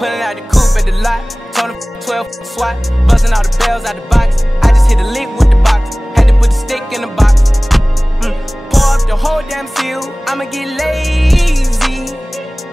Pulling out the coupe at the lot. Told him 12 swat. Buzzing all the bells out the box. I just hit a lick with the box. Had to put the stick in the box. Mm. Pour up the whole damn seal. I'ma get lazy.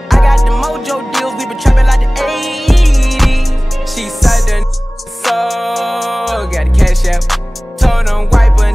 I got the mojo deals. We been trapping like the 80s. She said the so got the cash out. Told him wipe a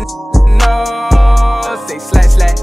no. Say slash slash.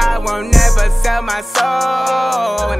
I won't never sell my soul.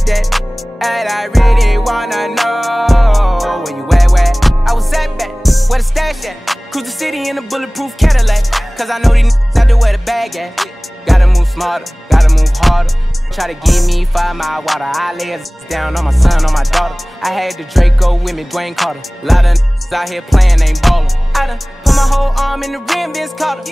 I that. And I really wanna know where you at, where I was at back, where the stash at. Cruise the city in a bulletproof Cadillac. Cause I know these out there where the bag at. Gotta move smarter, gotta move harder. Try to give me five mile water. I lay down on my son, on my daughter. I had the Draco with me, Dwayne Carter. Lot of out here playing, ain't ballin'. I done put my whole arm in the rim, Vince Carter.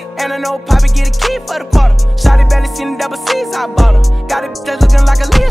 And I know Poppy get a key for the quarter. Shotty belly seen the double C's, I bought her. Got it that's looking like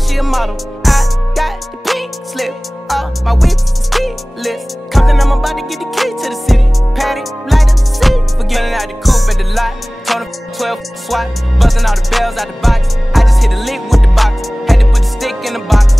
she a model. I got the pink slip, uh, my whip is keyless. Compton, I'm about to get the key to the city. Patty, light up, see. Forgetting out the coupe at the lot. Him 12 swat, busting all the bells out the box. I just hit a lick with the box. Had to put the stick in the box.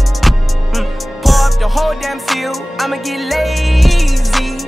Mm. Pour up the whole damn seal. I'ma get lazy.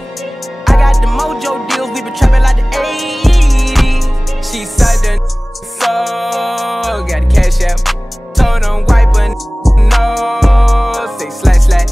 I got the mojo deals. We been trapping like the 80s. She said the so got the cash out. Told him wipe no. Say.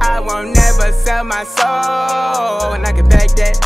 I won't never sell my soul. And I can back that.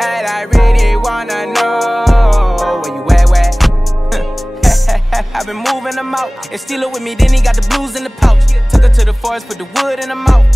And I really wanna know where you at, where? I've been moving them out. And steal it with me, then he got the blues in the pouch. Took her to the forest, put the wood in the mouth.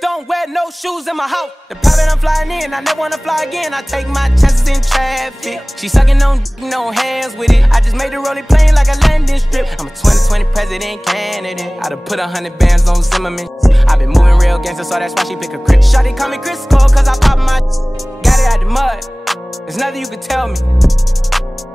Don't wear no shoes in my house. The private I'm flying in, I never wanna fly again. I take my chances in traffic. She sucking on no hands with it. I just made the rolling plane like a landing strip. I'm a 2020 president candidate. I done put a hundred bands on Zimmerman. i been moving real gangster, so that's why she pick a crib. Shawty call me Chris Cole, cause I pop my got it out the mud. There's nothing you can tell me.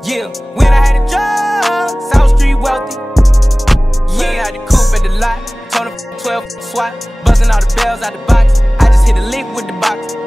Yeah, when I had a job, South Street wealthy. Yeah, I had the coupe at the lot. Told him 12 swat, buzzing all the bells out the box. I just hit a lick with the box.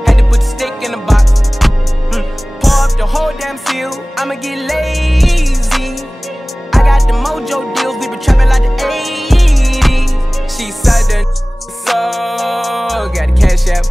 Cash.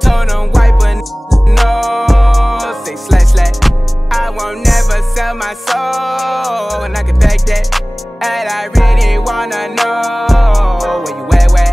Told him wipe a no. Say slash slash. I won't never sell my soul. And I can back that. And I really wanna know where you at, where?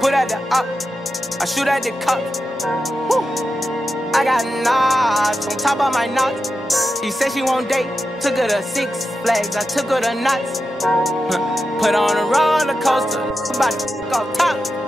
Put at the up, I shoot at the cup. Woo. I got knots on top of my knots. She said she won't date, took her to Six Flags, I took her to nuts. Huh. Put on a roller coaster, about to off top.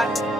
Pulling